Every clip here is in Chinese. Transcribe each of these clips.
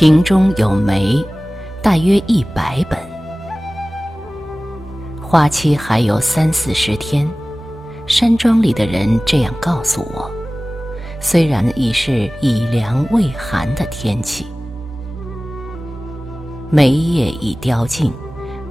瓶中有梅，大约一百本。花期还有三四十天，山庄里的人这样告诉我。虽然已是以凉未寒的天气，梅叶已凋尽，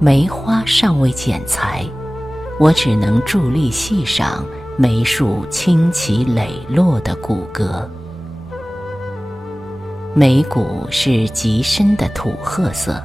梅花尚未剪裁，我只能伫立细赏梅树清奇磊落的骨骼。眉骨是极深的土褐色，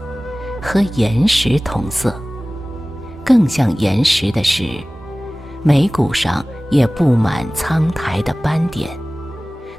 和岩石同色。更像岩石的是，眉骨上也布满苍苔的斑点。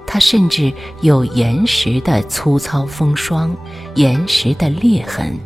它甚至有岩石的粗糙风霜，岩石的裂痕，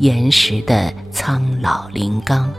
岩石的苍老龄刚。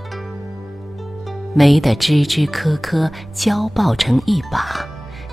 眉的枝枝棵棵交抱成一把，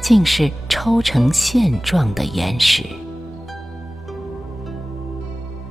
竟是抽成线状的岩石。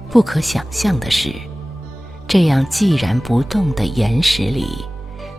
不可想象的是，这样寂然不动的岩石里，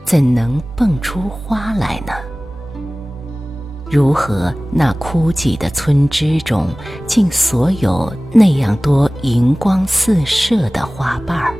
怎能蹦出花来呢？如何那枯寂的村枝中，竟所有那样多银光四射的花瓣，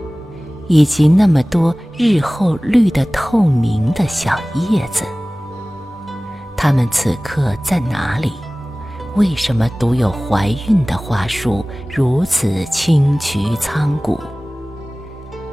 以及那么多日后绿得透明的小叶子？它们此刻在哪里？为什么独有怀孕的花树如此清癯苍古？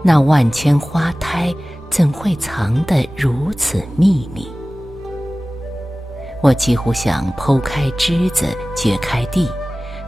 那万千花胎怎会藏得如此秘密？我几乎想剖开枝子，掘开地，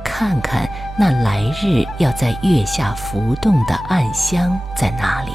看看那来日要在月下浮动的暗香在哪里，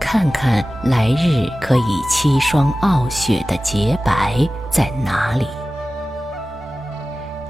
看看来日可以凄霜傲雪的洁白在哪里。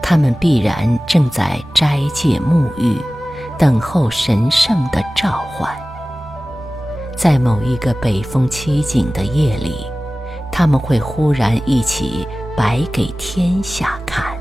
他们必然正在斋戒沐浴，等候神圣的召唤。在某一个北风凄紧的夜里，他们会忽然一起摆给天下看。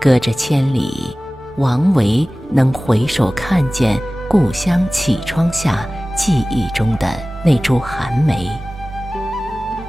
隔着千里，王维能回首看见故乡绮窗下记忆中的那株寒梅。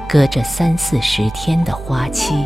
隔着三四十天的花期。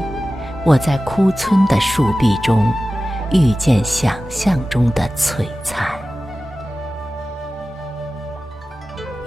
我在枯村的树壁中，遇见想象中的璀璨。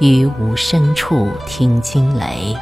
于无声处听惊雷，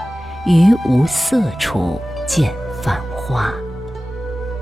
于无色处见繁花。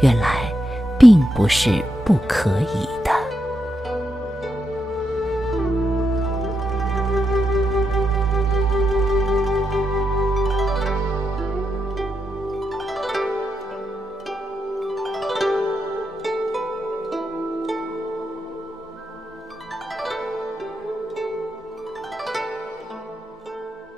原来，并不是不可以的。